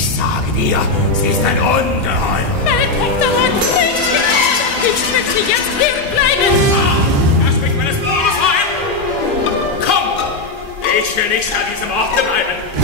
Ich sage dir, Sie ist ein Ungeheuer. Nein, kommt daran. Nicht Ich möchte jetzt hier bleiben. Ah, das spricht meines Bruders ein. Komm, ich will nicht an diesem Ort bleiben.